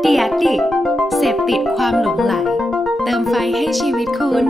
เดียดิเสพติดความหลงไหล เติมไฟให้ชีวิตคุณ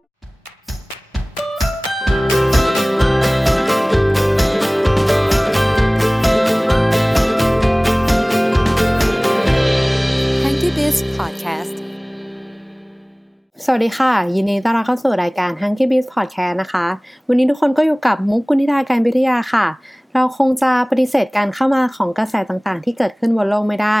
สวัสดีค่ะ ยินดีต้อนรับเข้าสู่รายการ Hunky b e a t Podcast นะคะ วันนี้ทุกคนก็อยู่กับมุกกุณิดาการวิทยาค่ะ เราคงจะปฏิเสธการเข้ามาของกระแสต่างๆ ที่เกิดขึ้นบนโลกไม่ได้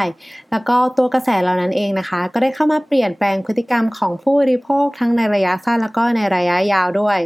แล้วก็ตัวกระแสเหล่านั้นเองนะคะ ก็ได้เข้ามาเปลี่ยนแปลงพฤติกรรมของผู้บริโภคทั้งในระยะสั้นแล้วก็ในระยะยาวด้วย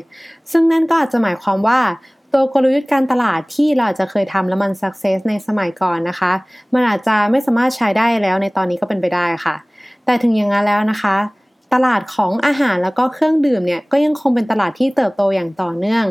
ซึ่งนั่นก็อาจจะหมายความว่าตัวกลยุทธ์การตลาดที่เราอาจจะเคยทำแล้วมันสักเซสในสมัยก่อนนะคะ มันอาจจะไม่สามารถใช้ได้แล้วในตอนนี้ก็เป็นไปได้ค่ะ แต่ถึงอย่างนั้นแล้วนะคะ ตลาดของอาหารแล้วก็เครื่องดื่มเนี่ยก็ยังคงเป็นตลาดที่เติบโตอย่างต่อเนื่อง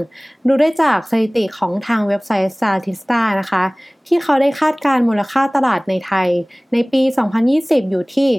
ดูได้จากสถิติของทางเว็บไซต์ Statista นะคะ ที่เขาได้คาดการมูลค่าตลาดในไทย ในปี 2020 อยู่ที่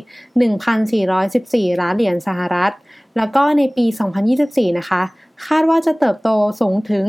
1,414 ล้านเหรียญสหรัฐ แล้วก็ในปี 2024 นะคะ คาดว่าจะเติบโตสูงถึง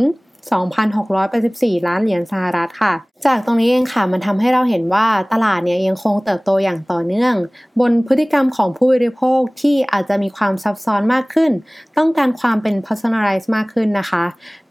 2,684 ล้านเหรียญสหรัฐค่ะจากตรงนี้เองค่ะมันทำให้เราเห็นว่าตลาดเนี่ยยังคงเติบโตอย่างต่อเนื่อง บนพฤติกรรมของผู้บริโภคที่อาจจะมีความซับซ้อนมากขึ้น ต้องการความเป็น personalize มากขึ้นนะคะ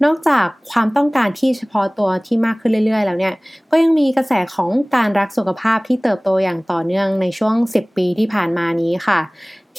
นอกจากความต้องการที่เฉพาะตัวที่มากขึ้นเรื่อย ๆ แล้วเนี่ยก็ยังมีกระแสของการรักสุขภาพที่เติบโตอย่างต่อเนื่องในช่วง 10 ปีที่ผ่านมานี้ค่ะ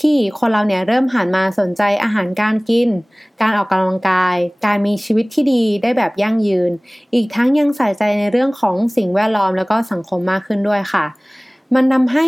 ที่คนเราเนี่ยเริ่มหันมาสนใจอาหารการกิน การออกกำลังกาย การมีชีวิตที่ดีได้แบบยั่งยืน อีกทั้งยังใส่ใจในเรื่องของสิ่งแวดล้อมแล้วก็สังคมมากขึ้นด้วยค่ะ มันทำให้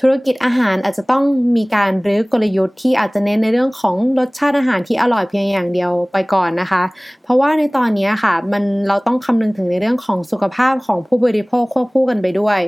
ธุรกิจอาหารอาจจะต้องมีการรื้อกลยุทธ์ที่อาจจะเน้นในเรื่องของรสชาติอาหารที่อร่อยเพียงอย่างเดียวไปก่อนนะคะ เพราะว่าในตอนนี้ค่ะมันเราต้องคำนึงถึงในเรื่องของสุขภาพของผู้บริโภคควบคู่กันไปด้วย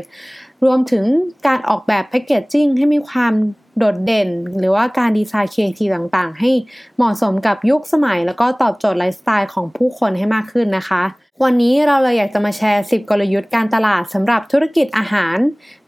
รวมถึงการออกแบบแพคเกจจิ้งให้มีความโดดเด่น หรือว่าการดีไซน์เคทีต่างๆ ให้เหมาะสมกับยุคสมัย แล้วก็ตอบโจทย์ไลฟ์สไตล์ของผู้คนให้มากขึ้นนะคะ วันนี้เราเลยอยากจะมาแชร์ 10 กลยุทธ์การตลาดสำหรับธุรกิจอาหาร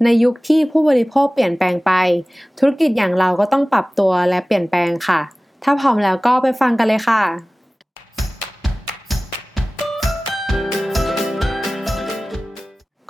ในยุคที่ผู้บริโภคเปลี่ยนแปลงไป ธุรกิจอย่างเราก็ต้องปรับตัวและเปลี่ยนแปลงค่ะ ถ้าพร้อมแล้วก็ไปฟังกันเลยค่ะ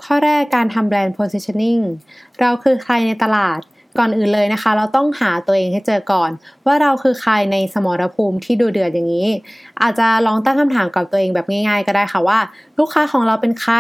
ข้อแรกการทำแบรนด์ positioning เราคือใครในตลาด ก่อนอื่นเลยนะคะ เราต้องหาตัวเองให้เจอก่อน ว่าเราคือใครในสมรภูมิที่ดูเดือดอย่างนี้ อาจจะลองตั้งคำถามกับตัวเองแบบง่าย ๆ ก็ได้ค่ะว่า ลูกค้าของเราเป็นใคร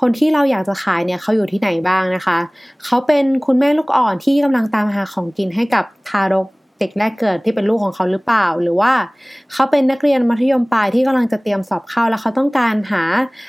คนที่เราอยากจะขายเนี่ยเขาอยู่ที่ไหนบ้างนะคะ เขาเป็นคุณแม่ลูกอ่อนที่กำลังตามหาของกินให้กับทารกเด็กแรกเกิดที่เป็นลูกของเขาหรือเปล่า หรือว่าเขาเป็นนักเรียนมัธยมปลายที่กำลังจะเตรียมสอบเข้าแล้วเขาต้องการหา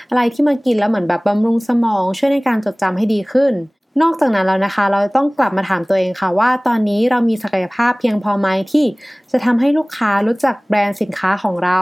อะไรที่มากินแล้วเหมือนแบบบำรุงสมอง ช่วยในการจดจำให้ดีขึ้น นอกจากนั้นแล้วนะคะ เราต้องกลับมาถามตัวเองค่ะ ว่าตอนนี้เรามีศักยภาพเพียงพอไหมที่จะทำให้ลูกค้ารู้จักแบรนด์สินค้าของเรา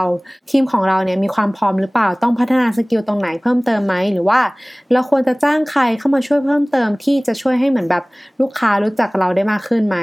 ทีมของเราเนี่ยมีความพร้อมหรือเปล่าต้องพัฒนา skill ตรงไหนเพิ่มเติมไหมหรือว่า เราควรจะจ้างใครเข้ามาช่วยเพิ่มเติมที่จะช่วยให้เหมือนแบบลูกค้ารู้จักเราได้มากขึ้นไหม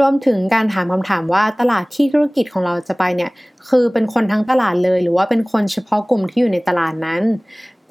รวมถึงการถามคำถามว่าตลาดที่ธุรกิจของเราจะไปเนี่ยคือเป็นคนทั้งตลาดเลย หรือว่าเป็นคนเฉพาะกลุ่มที่อยู่ในตลาดนั้น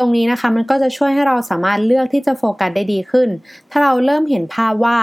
ตรงนี้นะคะมันก็จะช่วยให้เราสามารถเลือกที่จะโฟกัสได้ดีขึ้น ถ้าเราเริ่มเห็นภาพว่า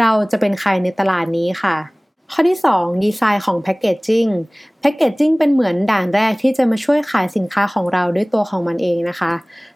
เราจะเป็นใครในตลาดนี้ค่ะ ข้อที่ 2 ดีไซน์ของแพคเกจจิ้งแพคเกจจิ้งเป็นเหมือนด่านแรกที่จะมาช่วยขายสินค้าของเราด้วยตัวของมันเองนะคะ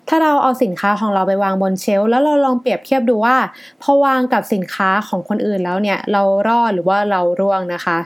ถ้าเราเอาสินค้าของเราไปวางบนเชลฟ์แล้วเราลองเปรียบเทียบดูว่า พอวางกับสินค้าของคนอื่นแล้วเนี่ยเรารอดหรือว่าเราร่วงนะคะ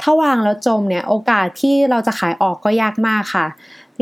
ถ้าวางแล้วจมเนี่ยโอกาสที่เราจะขายออกก็ยากมากค่ะ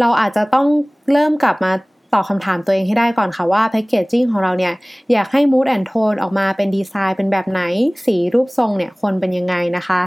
เราอาจจะต้องเริ่มกลับมา ตอบคำถามตัวเองให้ได้ก่อนค่ะว่าแพคเกจจิ้งของเราเนี่ยอยากให้ mood and tone ออกมาเป็นดีไซน์เป็นแบบไหน สีรูปทรงเนี่ยควรเป็นยังไงนะคะ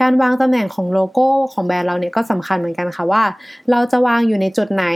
การวางตำแหน่งของโลโก้ของแบรนด์เราเนี่ยก็สำคัญเหมือนกันค่ะว่า เราจะวางอยู่ในจุดไหน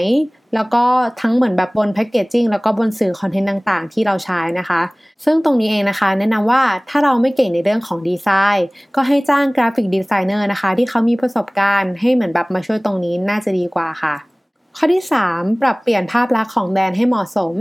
แล้วก็ทั้งเหมือนแบบบน packaging แล้วก็บนสื่อ content ต่างๆ ที่เราใช้นะคะ ซึ่งตรงนี้เองนะคะ แนะนำว่าถ้าเราไม่เก่งในเรื่องของดีไซน์ก็ให้จ้าง graphic designer นะคะ ที่เขามีประสบการณ์ให้เหมือนแบบมาช่วยตรงนี้น่าจะดีกว่าค่ะ ข้อที่ 3 ปรับเปลี่ยนภาพลักษณ์ของแบรนด์ให้เหมาะสม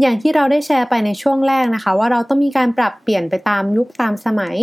อย่างที่เราได้แชร์ไปในช่วงแรกนะคะ ว่าเราต้องมีการปรับเปลี่ยนไปตามยุคตามสมัย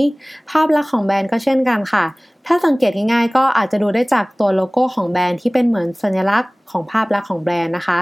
ภาพลักษณ์ของแบรนด์ก็เช่นกันค่ะ ถ้าสังเกตง่ายๆก็อาจจะดูได้จากตัวโลโก้ของแบรนด์ที่เป็นเหมือนสัญลักษณ์ของภาพลักษณ์ของแบรนด์นะคะ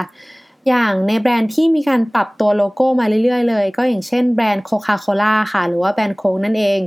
อย่างในแบรนด์ที่มีการปรับตัวโลโก้มาเรื่อยๆเลย ก็อย่างเช่นแบรนด์โคคาโคล่าค่ะ หรือว่าแบรนด์โค้กนั่นเอง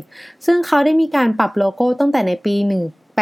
ซึ่งเขาได้มีการปรับโลโก้ตั้งแต่ในปี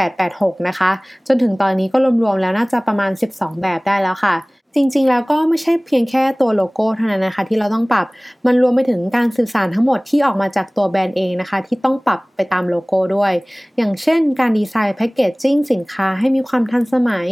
886 นะคะ จนถึงตอนนี้ก็รวมๆแล้วน่าจะประมาณ 12 แบบได้แล้วค่ะ จริงๆ แล้วก็ไม่ใช่เพียงแค่ตัวโลโก้เท่านั้นนะคะ ที่เราต้องปรับ มันรวมไปถึงการสื่อสารทั้งหมดที่ออกมาจากตัวแบรนด์เองนะคะ ที่ต้องปรับไปตามโลโก้ด้วย อย่างเช่น การ design packaging สินค้าให้มีความทันสมัย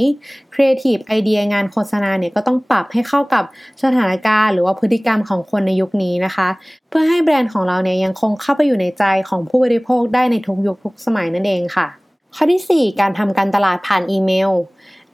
creative idea งานโฆษณาเนี่ยก็ต้องปรับให้เข้ากับสถานการณ์ หรือว่าพฤติกรรมของคนในยุคนี้นะคะ เพื่อให้แบรนด์ของเราเนี่ยยังคงเข้าไปอยู่ในใจของผู้บริโภคได้ในทุกยุคทุกสมัยนั่นเองค่ะ ข้อที่ 4 การทำการตลาดผ่านอีเมล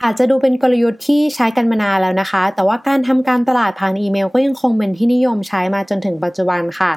อาจจะดูเป็นกลยุทธ์ที่ใช้กันมานานแล้วนะคะ แต่ว่าการทำการตลาดผ่านอีเมล ก็ยังคงเป็นที่นิยมใช้มาจนถึงปัจจุบันค่ะ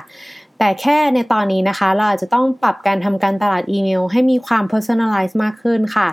แต่แค่ในตอนนี้นะคะ เราอาจจะต้องปรับการทำการตลาดอีเมล ให้มีความ personalize มากขึ้นค่ะ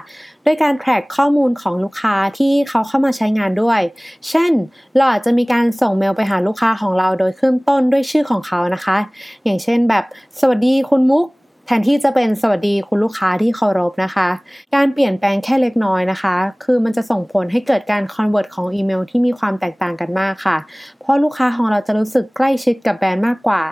ด้วยการ track ข้อมูลของลูกค้าที่เขาเข้ามาใช้งานด้วย เช่น เราอาจจะมีการส่งเมลไปหาลูกค้าของเราโดยขึ้นต้นด้วยชื่อของเขานะคะ อย่างเช่นแบบสวัสดีคุณมุก แทนที่จะเป็นสวัสดีคุณลูกค้าที่เคารพนะคะ การเปลี่ยนแปลงแค่เล็กน้อยนะคะ คือมันจะส่งผลให้เกิดการ convert ของอีเมลที่มีความแตกต่างกันมากค่ะ เพราะลูกค้าของเราจะรู้สึกใกล้ชิดกับแบรนด์มากกว่า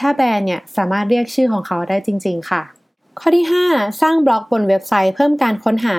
ถ้าแบรนด์เนี่ยสามารถเรียกชื่อของเขาได้จริง ๆ ค่ะ ข้อที่ 5 สร้างบล็อกบนเว็บไซต์เพิ่มการค้นหา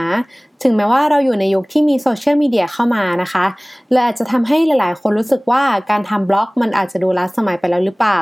ถึงแม้ว่าเราอยู่ในยุคที่มีโซเชียลมีเดียเข้ามานะคะเลยอาจจะทำให้หลาย ๆ คนรู้สึกว่าการทำบล็อกมันอาจจะดูล้าสมัยไปแล้วหรือเปล่า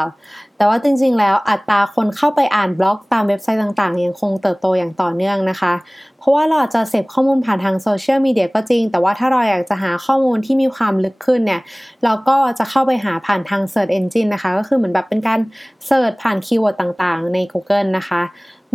แต่ว่าจริง ๆ แล้วอัตราคนเข้าไปอ่านบล็อกตามเว็บไซต์ต่าง ๆ ยังคงเติบโตอย่างต่อเนื่องนะคะ เพราะว่าเราจะเสพข้อมูลผ่านทางโซเชียลมีเดียก็จริง แต่ว่าถ้าเราอยากจะหาข้อมูลที่มีความลึกขึ้นเนี่ยเราก็จะเข้าไปหาผ่านทาง Search Engine นะคะ ก็คือเหมือนแบบเป็นการ search ผ่าน keyword ต่าง ๆ ใน Google นะคะ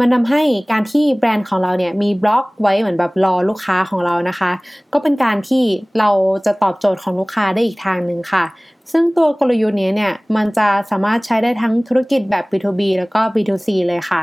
มันทำให้การที่แบรนด์ของเราเนี่ยมีบล็อกไว้เหมือนแบบรอลูกค้าของเรานะคะ ก็เป็นการที่เราจะตอบโจทย์ของลูกค้าได้อีกทางหนึ่งค่ะ ซึ่งตัวกลยุทธ์นี้เนี่ยมันจะสามารถใช้ได้ทั้งธุรกิจแบบ B2B แล้วก็ B2C เลยค่ะ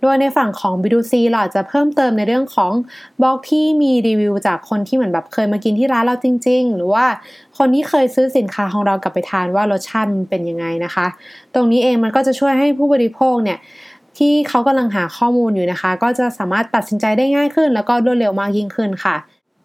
โดยในฝั่งของ B2C เราจะเพิ่มเติมในเรื่องของบล็อกที่มีรีวิวจากคนที่เหมือนแบบเคยมากินที่ร้านเราจริง ๆ หรือว่าคนที่เคยซื้อสินค้าของเรากลับไปทานว่ารสชาติเป็นยังไงนะคะ ตรงนี้เองมันก็จะช่วยให้ผู้บริโภคเนี่ย ที่เขากำลังหาข้อมูลอยู่นะคะ ก็จะสามารถตัดสินใจได้ง่ายขึ้น แล้วก็รวดเร็วมากยิ่งขึ้นค่ะ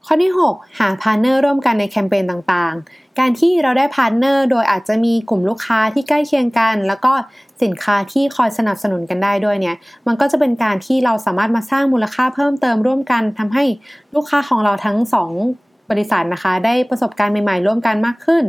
ข้อที่ 6 หา partner ร่วมกันในแคมเปญต่างๆ การที่เราได้ partner โดยอาจจะมีกลุ่มลูกค้าที่ใกล้เคียงกัน แล้วก็สินค้าที่คอยสนับสนุนกันได้ด้วยเนี่ย มันก็จะเป็นการที่เราสามารถมาสร้างมูลค่าเพิ่มเติมร่วมกันทำให้ลูกค้าของเราทั้งสอง บริษัทนะคะ ได้ประสบการณ์ใหม่ๆ ร่วมกันมากขึ้น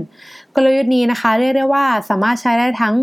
กลยุทธ์นี้นะคะเรียกได้ว่าสามารถใช้ได้ทั้ง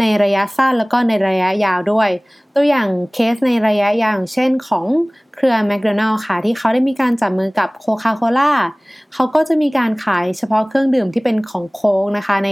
ในระยะสั้นแล้วก็ในระยะยาวด้วย ตัวอย่างเคสในระยะยาวเช่นของเครือแมคโดนัลล์ค่ะ ที่เขาได้มีการจับมือกับ Coca-Cola เขาก็จะมีการขายเฉพาะเครื่องดื่มที่เป็นของโค้กนะคะ ใน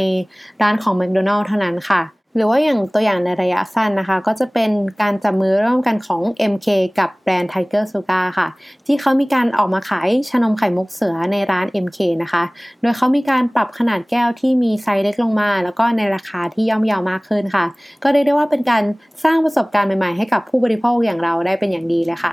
ร้านของแมคโดนัลล์เท่านั้นค่ะ หรือว่าอย่างตัวอย่างในระยะสั้นนะคะ ก็จะเป็นการจับมือร่วมกันของ MK กับแบรนด์ Tiger Sugar ค่ะ ที่เขามีการออกมาขายชานมไข่มุกเสือในร้าน MK นะคะ โดยเขามีการปรับขนาดแก้วที่มีไซส์เล็กลงมา แล้วก็ในราคาที่ย่อมเยาวมากขึ้นค่ะ ก็เรียกได้ว่าเป็นการสร้างประสบการณ์ใหม่ๆ ให้กับผู้บริโภคอย่างเราได้เป็นอย่างดีเลยค่ะ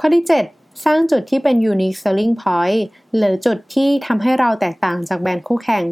ข้อที่ 7 สร้างจุดที่เป็น unique selling point หรือจุดที่ทำให้เราแตกต่างจากแบรนด์คู่แข่ง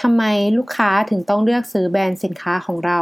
ทำไมลูกค้าถึงต้องเลือกซื้อแบรนด์สินค้าของเรา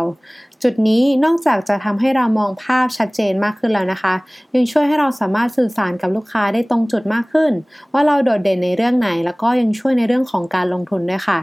จุดนี้นอกจากจะทำให้เรามองภาพชัดเจนมากขึ้นแล้วนะคะ ยังช่วยให้เราสามารถสื่อสารกับลูกค้าได้ตรงจุดมากขึ้น ว่าเราโดดเด่นในเรื่องไหน แล้วก็ยังช่วยในเรื่องของการลงทุนด้วยค่ะ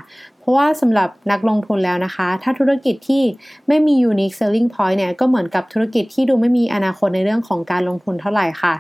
ราะว่าสำหรับนักลงทุนแล้วนะคะ ถ้าธุรกิจที่ไม่มี unique selling point เนี่ยก็เหมือนกับธุรกิจที่ดูไม่มีอนาคตในเรื่องของการลงทุนเท่าไหร่ค่ะ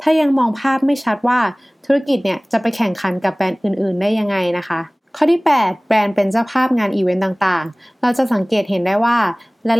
ถ้ายังมองภาพไม่ชัดว่าธุรกิจเนี่ยจะไปแข่งขันกับแบรนด์อื่น ๆ ได้ยังไงนะคะข้อที่ 8 แบรนด์เป็นเจ้าภาพงานอีเวนต์ต่างๆ เราจะสังเกตเห็นได้ว่า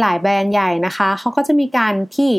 หลายๆ แบรนด์ใหญ่นะคะเขาก็จะมีการที่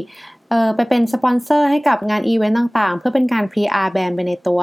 ไปเป็นสปอนเซอร์ให้กับงานอีเวนต์ต่างๆ เพื่อเป็นการ PR แบรนด์ไปในตัว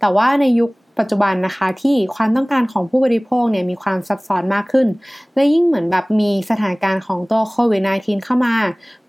แต่ว่าในยุค ปัจจุบันนะคะ ที่ความต้องการของผู้บริโภคเนี่ยมีความซับซ้อนมากขึ้น และยิ่งเหมือนแบบมีสถานการณ์ของตัวโควิด -19 เข้ามา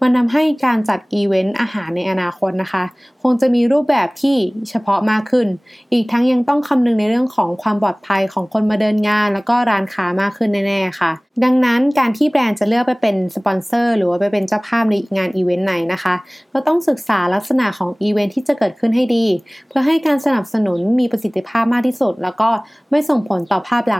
มันทำให้การจัดอีเวนต์อาหารในอนาคตนะคะ คงจะมีรูปแบบที่เฉพาะมากขึ้น อีกทั้งยังต้องคำนึงในเรื่องของความปลอดภัยของคนมาเดินงาน แล้วก็ร้านค้ามากขึ้นแน่ๆค่ะดังนั้นการที่แบรนด์จะเลือกไปเป็นสปอนเซอร์หรือว่าไปเป็นเจ้าภาพในงานอีเวนต์ไหนนะคะก็ต้องศึกษาลักษณะของอีเวนต์ที่จะเกิดขึ้นให้ดี เพื่อให้การสนับสนุนมีประสิทธิภาพมากที่สุด แล้วก็ไม่ส่งผลต่อภาพลั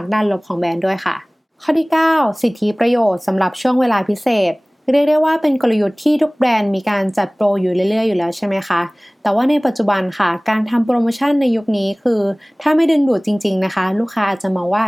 กษณ์ด้านลบของแบรนด์ด้วยค่ะ ข้อที่ 9 สิทธิประโยชน์สำหรับช่วงเวลาพิเศษเรียกได้ว่าเป็นกลยุทธ์ที่ทุกแบรนด์มีการจัดโปรอยู่เรื่อยๆ อยู่แล้วใช่ไหมคะ แต่ว่าในปัจจุบันค่ะ การทำโปรโมชั่นในยุคนี้คือ ถ้าไม่ดึงดูดจริง ๆนะคะ ลูกค้าอาจจะมองว่า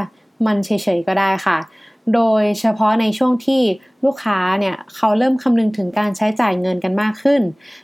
มันเฉยๆก็ได้ค่ะ โดยเฉพาะในช่วงที่ลูกค้าเนี่ยเขาเริ่มคำนึงถึงการใช้จ่ายเงินกันมากขึ้น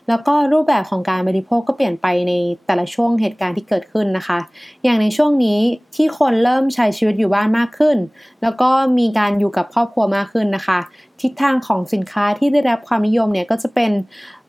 แล้วก็รูปแบบของการบริโภคก็เปลี่ยนไปในแต่ละช่วงเหตุการณ์ที่เกิดขึ้นนะคะ อย่างในช่วงนี้ที่คนเริ่มใช้ชีวิตอยู่บ้านมากขึ้น แล้วก็มีการอยู่กับครอบครัวมากขึ้นนะคะ ทิศทางของสินค้าที่ได้รับความนิยมเนี่ยก็จะเป็น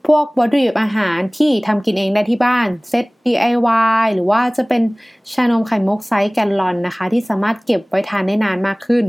พวกวัตถุดิบอาหารที่ทำกินเองได้ที่บ้านเซต DIY หรือว่าจะเป็นชานมไข่มุกไซส์แกนลอนนะคะ ที่สามารถเก็บไว้ทานได้นานมากขึ้น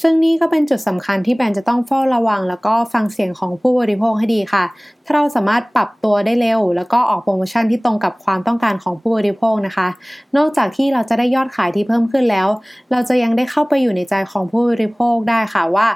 ซึ่งนี่ก็เป็นจุดสำคัญที่แบรนด์จะต้องเฝ้าระวัง แล้วก็ฟังเสียงของผู้บริโภคให้ดีค่ะ ถ้าเราสามารถปรับตัวได้เร็ว แล้วก็ออกโปรโมชั่นที่ตรงกับความต้องการของผู้บริโภคนะคะ นอกจากที่เราจะได้ยอดขายที่เพิ่มขึ้นแล้ว เราจะยังได้เข้าไปอยู่ในใจของผู้บริโภคได้ค่ะว่า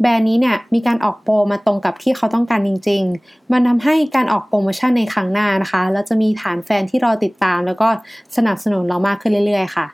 แบรนด์นี้เนี่ยมีการออกโปรมาตรงกับที่เขาต้องการจริง ๆ มันทำให้การออกโปรโมชั่นในครั้งหน้านะคะแล้วจะมีฐานแฟนที่รอติดตาม แล้วก็สนับสนุนเรามากขึ้นเรื่อย ๆ ค่ะ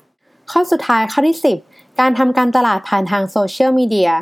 ข้อสุดท้ายข้อที่ 10 การทำการตลาดผ่านทางโซเชียลมีเดีย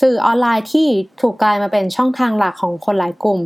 สื่อออนไลน์ที่ถูกกลายมาเป็นช่องทางหลักของคนหลายกลุ่ม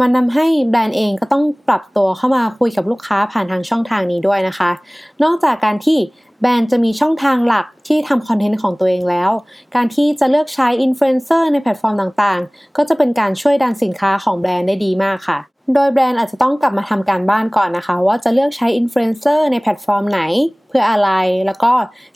มันทำให้แบรนด์เองก็ต้องปรับตัวเข้ามาคุยกับลูกค้าผ่านทางช่องทางนี้ด้วยนะคะ นอกจากการที่แบรนด์จะมีช่องทางหลักที่ทำคอนเทนต์ของตัวเองแล้ว การที่จะเลือกใช้อินฟลูเอนเซอร์ในแพลตฟอร์มต่างๆ ก็จะเป็นการช่วยดันสินค้าของแบรนด์ได้ดีมากค่ะ โดยแบรนด์อาจจะต้องกลับมาทำการบ้านก่อนนะคะ ว่าจะเลือกใช้อินฟลูเอนเซอร์ในแพลตฟอร์มไหน เพื่ออะไร แล้วก็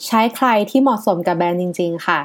ใช้ใครที่เหมาะสมกับแบรนด์จริง ๆ ค่ะ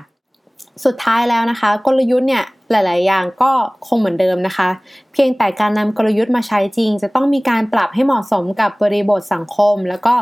สุดท้ายแล้วนะคะ กลยุทธ์เนี่ยหลาย ๆ อย่างก็คงเหมือนเดิมนะคะ เพียงแต่การนำกลยุทธ์มาใช้จริง จะต้องมีการปรับให้เหมาะสมกับบริบทสังคม แล้วก็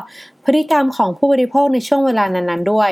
พฤติกรรมของผู้บริโภคในช่วงเวลานั้น ๆ ด้วย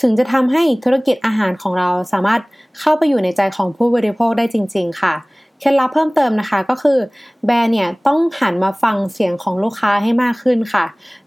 ถึงจะทำให้ธุรกิจอาหารของเราสามารถเข้าไปอยู่ในใจของผู้บริโภคได้จริง ๆ ค่ะ เคล็ดลับเพิ่มเติมนะคะก็คือแบรนด์เนี่ยต้องหันมาฟังเสียงของลูกค้าให้มากขึ้นค่ะ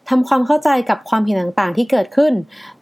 ทำความเข้าใจกับความเห็นต่างๆ ที่เกิดขึ้น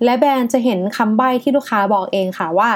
และแบรนด์จะเห็นคำใบ้ที่ลูกค้าบอกเองค่ะว่า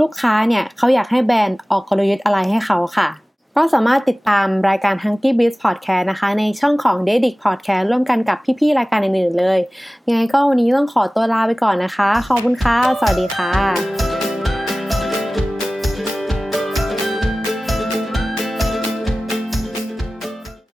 ลูกค้าเนี่ยเขาอยากให้แบรนด์ออกกลยุทธ์อะไรให้เขาค่ะ ก็สามารถติดตามรายการ Hunky Biz Podcast นะคะ ในช่องของ d e d i c Podcast ร่วมกันกับพี่ๆรายการอื่นๆเลยยังไงก็วันนี้ต้องขอตัวลาไปก่อนนะคะขอบคุณค่ะสวัสดีค่ะ